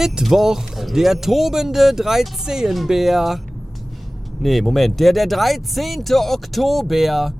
Mittwoch, der tobende 13-Bär. Nee, Moment, der der 13. Oktober,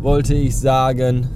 wollte ich sagen.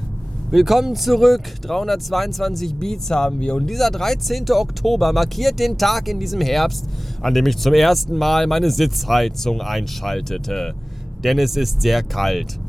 Willkommen zurück, 322 Beats haben wir und dieser 13. Oktober markiert den Tag in diesem Herbst, an dem ich zum ersten Mal meine Sitzheizung einschaltete. Denn es ist sehr kalt.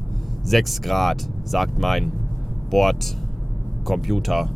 6 Grad, sagt mein Bordcomputer.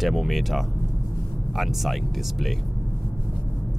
Thermometer. Anzeigendisplay.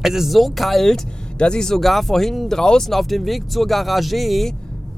Es ist so kalt, dass ich sogar vorhin draußen auf dem Weg zur Garage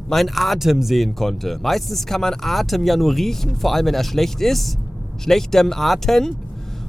meinen Atem sehen konnte. Meistens kann man Atem ja nur riechen, vor allem wenn er schlecht ist. Schlechtem Atem.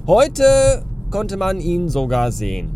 Heute konnte man ihn sogar sehen.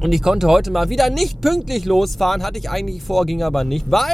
Und ich konnte heute mal wieder nicht pünktlich losfahren, hatte ich eigentlich vor, ging aber nicht, weil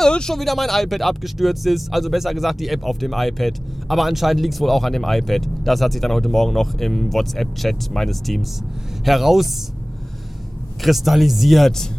äh, schon wieder mein iPad abgestürzt ist. Also besser gesagt die App auf dem iPad. Aber anscheinend liegt es wohl auch an dem iPad. Das hat sich dann heute Morgen noch im WhatsApp-Chat meines Teams herauskristallisiert.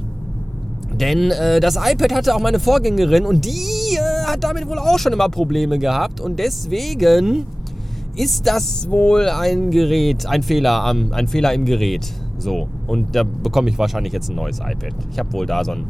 Denn äh, das iPad hatte auch meine Vorgängerin und die äh, hat damit wohl auch schon immer Probleme gehabt. Und deswegen ist das wohl ein Gerät, ein Fehler, am, ein Fehler im Gerät. So, und da bekomme ich wahrscheinlich jetzt ein neues iPad. Ich habe wohl da so ein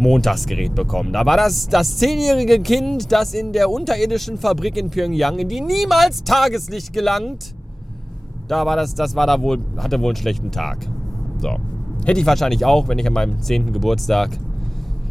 Montagsgerät bekommen. Da war das das zehnjährige Kind, das in der unterirdischen Fabrik in Pyongyang, in die niemals Tageslicht gelangt. Da war das, das war da wohl, hatte wohl einen schlechten Tag. So. Hätte ich wahrscheinlich auch, wenn ich an meinem 10. Geburtstag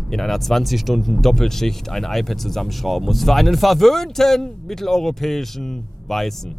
in einer 20-Stunden-Doppelschicht ein iPad zusammenschrauben muss. Für einen verwöhnten mitteleuropäischen Weißen,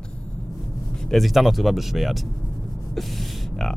der sich dann noch drüber beschwert. Ja.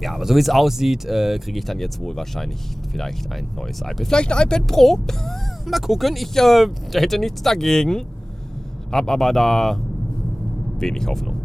Ja, aber so wie es aussieht, äh, kriege ich dann jetzt wohl wahrscheinlich vielleicht ein neues iPad. Vielleicht ein iPad Pro. Mal gucken. Ich äh, hätte nichts dagegen. Hab aber da wenig Hoffnung.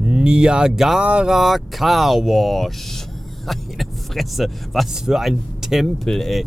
Niagara Car Wash. Meine Fresse, was für ein Tempel, ey.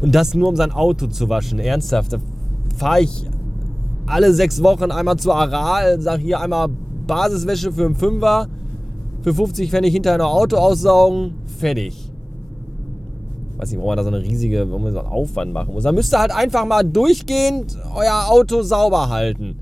Und das nur, um sein Auto zu waschen. Ernsthaft, da fahre ich alle sechs Wochen einmal zu Aral, sag hier einmal Basiswäsche für einen Fünfer, für 50 Pfennig hinterher noch Auto aussaugen, fertig. Weiß nicht, warum man da so eine riesige, warum man so einen Aufwand machen muss. Dann müsst ihr halt einfach mal durchgehend euer Auto sauber halten.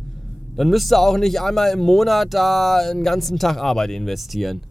Dann müsst ihr auch nicht einmal im Monat da einen ganzen Tag Arbeit investieren.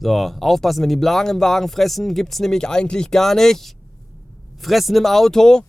So, aufpassen, wenn die Blagen im Wagen fressen, gibt es nämlich eigentlich gar nicht. Fressen im Auto,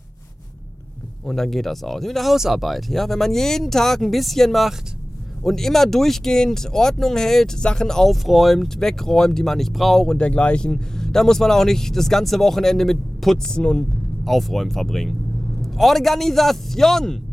und dann geht das aus. Wie eine Hausarbeit. Ja? Wenn man jeden Tag ein bisschen macht und immer durchgehend Ordnung hält, Sachen aufräumt, wegräumt, die man nicht braucht und dergleichen, dann muss man auch nicht das ganze Wochenende mit Putzen und Aufräumen verbringen. Organisation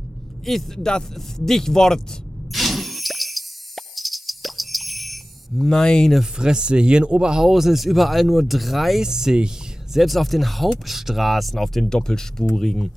ist das Stichwort. Meine Fresse, hier in Oberhausen ist überall nur 30. Selbst auf den Hauptstraßen, auf den doppelspurigen.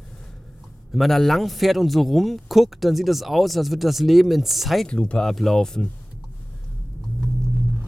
Wenn man da lang fährt und so rumguckt, dann sieht es aus, als würde das Leben in Zeitlupe ablaufen.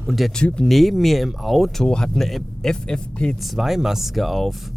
Und der Typ neben mir im Auto hat eine FFP2-Maske auf.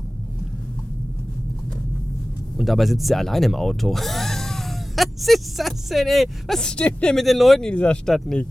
Und dabei sitzt er allein im Auto. Was ist das denn, ey? Was stimmt denn mit den Leuten in dieser Stadt nicht?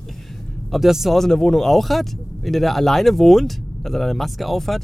Ob der das zu Hause in der Wohnung auch hat, in der er alleine wohnt, dass er da eine Maske auf hat?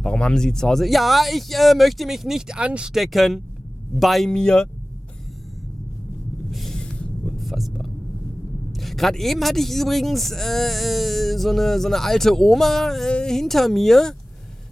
Warum haben sie zu Hause? Ja, ich äh, möchte mich nicht anstecken bei mir. Unfassbar. Gerade eben hatte ich übrigens äh, so, eine, so eine alte Oma äh, hinter mir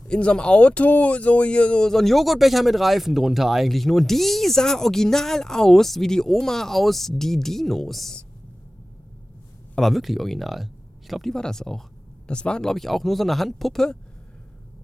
in so einem Auto, so, hier, so, so ein Joghurtbecher mit Reifen drunter eigentlich nur. Die sah original aus wie die Oma aus Die Dinos. Aber wirklich original. Ich glaube, die war das auch. Das war, glaube ich, auch nur so eine Handpuppe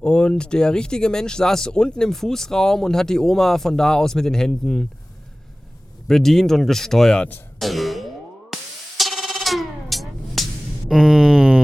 und der richtige Mensch saß unten im Fußraum und hat die Oma von da aus mit den Händen bedient und gesteuert. Mmh.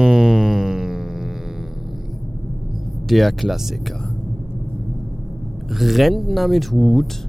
Der Klassiker. Rentner mit Hut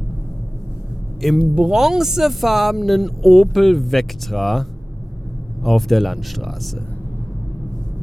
im bronzefarbenen Opel Vectra auf der Landstraße.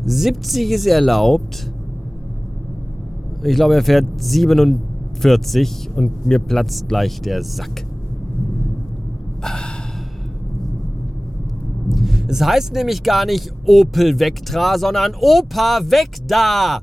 70 ist erlaubt, ich glaube, er fährt 47 und mir platzt gleich der Sack. Es heißt nämlich gar nicht Opel Vectra, sondern Opa Vecda.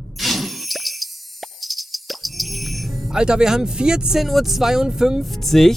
Alter, wir haben 14.52 Uhr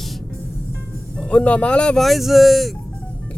und normalerweise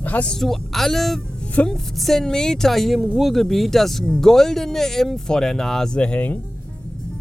hast du alle 15 Meter hier im Ruhrgebiet das goldene M vor der Nase hängen.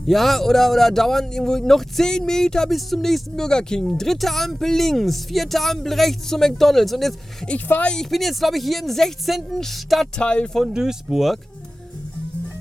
Ja, oder, oder dauern irgendwo noch 10 Meter bis zum nächsten Burger King. Dritte Ampel links, vierte Ampel rechts zu McDonalds. Und jetzt, ich fahre, ich bin jetzt, glaube ich, hier im 16. Stadtteil von Duisburg.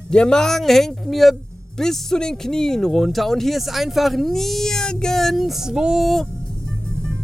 Der Magen hängt mir bis zu den Knien runter und hier ist einfach nirgendwo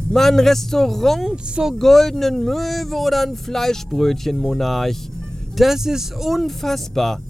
mal ein Restaurant zur goldenen Möwe oder ein Fleischbrötchen-Monarch. Das ist unfassbar.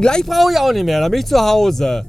Gleich brauche ich auch nicht mehr, dann bin ich zu Hause.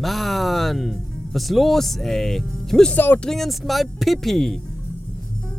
Mann, was ist los, ey? Ich müsste auch dringendst mal Pipi.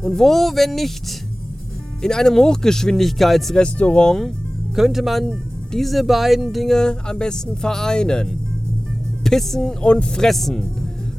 Und wo, wenn nicht in einem Hochgeschwindigkeitsrestaurant, könnte man diese beiden Dinge am besten vereinen. Pissen und fressen.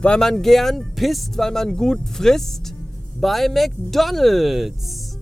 Weil man gern pisst, weil man gut frisst. Bei McDonald's.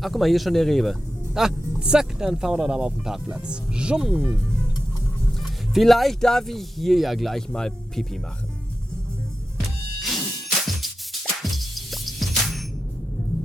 Ach, guck mal, hier ist schon der Rewe. Ah, zack, dann fahren wir da mal auf den Parkplatz. Schumm. Vielleicht darf ich hier ja gleich mal Pipi machen.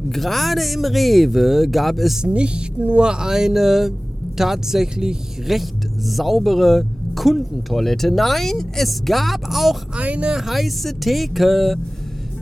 Gerade im Rewe gab es nicht nur eine tatsächlich recht saubere Kundentoilette. Nein, es gab auch eine heiße Theke,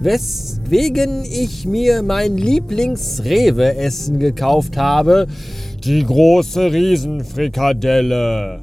weswegen ich mir mein Lieblings-Rewe-Essen gekauft habe. Die große Riesenfrikadelle.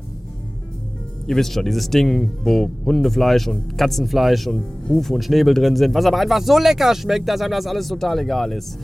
Ihr wisst schon, dieses Ding, wo Hundefleisch und Katzenfleisch und Hufe und Schnäbel drin sind, was aber einfach so lecker schmeckt, dass einem das alles total egal ist.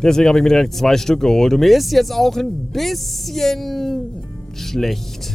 Deswegen habe ich mir direkt zwei Stück geholt. Und mir ist jetzt auch ein bisschen schlecht.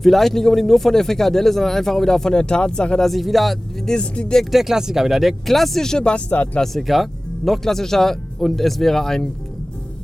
Vielleicht nicht unbedingt nur von der Frikadelle, sondern einfach wieder von der Tatsache, dass ich wieder. Dieses, der, der Klassiker wieder. Der klassische Bastard-Klassiker. Noch klassischer und es wäre ein.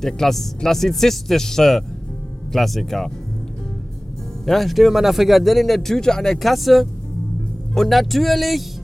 Der Klass, klassizistische Klassiker. Ja, stehen wir mit meiner Frikadelle in der Tüte an der Kasse. Und natürlich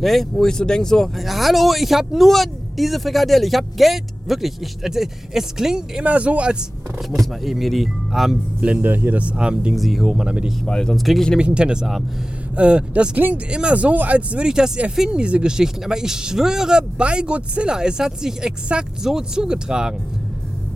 Ne? Wo ich so denke, so, hallo, ich habe nur diese Frikadelle, ich habe Geld, wirklich. Ich, äh, es klingt immer so, als... Ich muss mal eben hier die Armblende, hier das Armding sie hochmachen, damit ich... Weil sonst kriege ich nämlich einen Tennisarm. Äh, das klingt immer so, als würde ich das erfinden, diese Geschichten. Aber ich schwöre bei Godzilla, es hat sich exakt so zugetragen.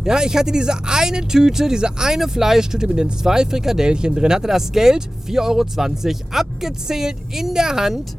Ja, ich hatte diese eine Tüte, diese eine Fleischtüte mit den zwei Frikadellchen drin, hatte das Geld, 4,20 Euro, abgezählt in der Hand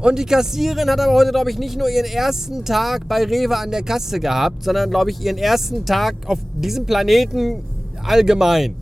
und die Kassiererin hat aber heute, glaube ich, nicht nur ihren ersten Tag bei Rewe an der Kasse gehabt, sondern, glaube ich, ihren ersten Tag auf diesem Planeten allgemein.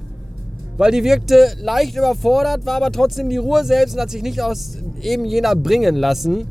Weil die wirkte leicht überfordert, war aber trotzdem die Ruhe selbst und hat sich nicht aus eben jener bringen lassen.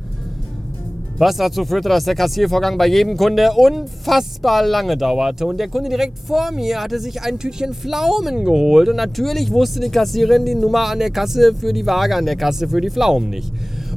Was dazu führte, dass der Kassiervorgang bei jedem Kunde unfassbar lange dauerte. Und der Kunde direkt vor mir hatte sich ein Tütchen Pflaumen geholt. Und natürlich wusste die Kassiererin die Nummer an der Kasse für die Waage an der Kasse für die Pflaumen nicht.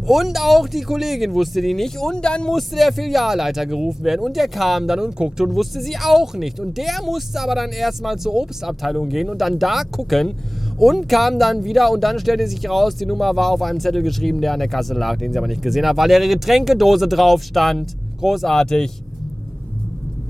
Und auch die Kollegin wusste die nicht. Und dann musste der Filialleiter gerufen werden. Und der kam dann und guckte und wusste sie auch nicht. Und der musste aber dann erstmal zur Obstabteilung gehen und dann da gucken. Und kam dann wieder und dann stellte sich raus, die Nummer war auf einem Zettel geschrieben, der an der Kasse lag, den sie aber nicht gesehen hat, weil ihre Getränkedose drauf stand. Großartig.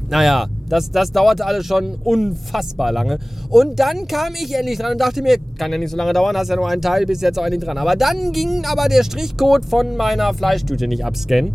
Naja, das, das dauerte alles schon unfassbar lange. Und dann kam ich endlich dran und dachte mir, kann ja nicht so lange dauern, hast ja nur einen Teil, bis jetzt auch endlich dran. Aber dann ging aber der Strichcode von meiner Fleischtüte nicht abscannen.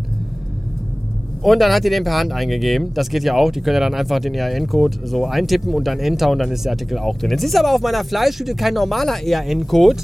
Und dann hat die den per Hand eingegeben. Das geht ja auch. Die können ja dann einfach den ERN-Code so eintippen und dann Enter und dann ist der Artikel auch drin. Jetzt ist aber auf meiner Fleischtüte kein normaler ERN-Code,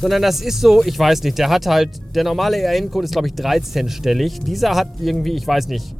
sondern das ist so, ich weiß nicht, der hat halt, der normale ERN-Code ist glaube ich 13-stellig. Dieser hat irgendwie, ich weiß nicht,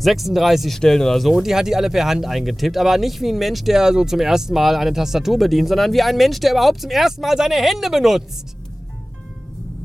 36 Stellen oder so und die hat die alle per Hand eingetippt. Aber nicht wie ein Mensch, der so zum ersten Mal eine Tastatur bedient, sondern wie ein Mensch, der überhaupt zum ersten Mal seine Hände benutzt.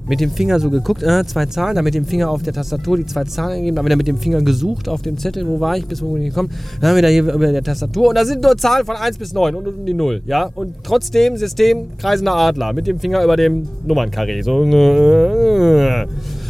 Mit dem Finger so geguckt, äh, zwei Zahlen, dann mit dem Finger auf der Tastatur die zwei Zahlen eingegeben, dann wieder mit dem Finger gesucht auf dem Zettel, wo war ich, bis wo bin ich gekommen, dann da hier über der Tastatur und da sind nur Zahlen von 1 bis 9 und um die 0, ja, und trotzdem System kreisender Adler mit dem Finger über dem Nummernkarree, so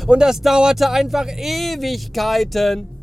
und das dauerte einfach Ewigkeiten.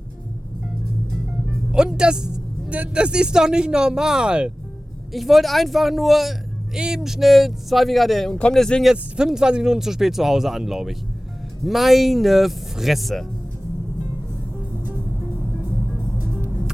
Und das, das ist doch nicht normal. Ich wollte einfach nur eben schnell zwei Frikadellen und komme deswegen jetzt 25 Minuten zu spät zu Hause an, glaube ich. Meine Fresse.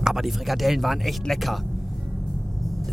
Aber die Frikadellen waren echt lecker.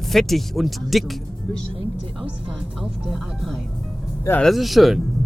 Fettig und dick. Beschränkte Ausfahrt auf der A3. Ja, das ist schön.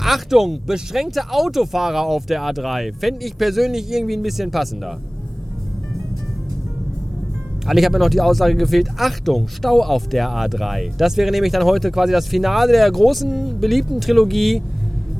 Achtung, beschränkte Autofahrer auf der A3. Fände ich persönlich irgendwie ein bisschen passender. Eigentlich hat mir noch die Aussage gefehlt, Achtung, Stau auf der A3. Das wäre nämlich dann heute quasi das Finale der großen, beliebten Trilogie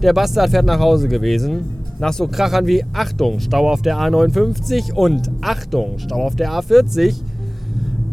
Der Bastard fährt nach Hause gewesen. Nach so Krachern wie Achtung, Stau auf der A59 und Achtung, Stau auf der A40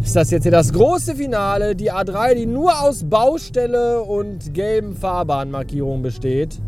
ist das jetzt hier das große Finale. Die A3, die nur aus Baustelle und gelben Fahrbahnmarkierungen besteht.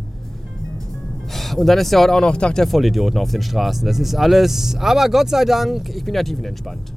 Und dann ist ja heute auch noch Tag der Vollidioten auf den Straßen. Das ist alles. Aber Gott sei Dank, ich bin ja tiefenentspannt.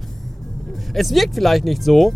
Es wirkt vielleicht nicht so,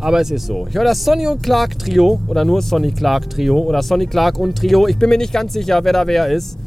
aber es ist so. Ich höre das Sonny und Clark Trio oder nur Sonny Clark Trio oder Sonny Clark und Trio. Ich bin mir nicht ganz sicher, wer da wer ist.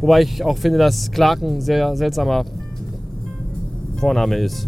Wobei ich auch finde, dass Clark ein sehr seltsamer Vorname ist.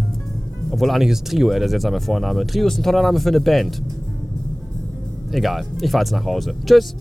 Obwohl eigentlich ist Trio der seltsame Vorname. Trio ist ein toller Name für eine Band. Egal, ich fahre jetzt nach Hause. Tschüss.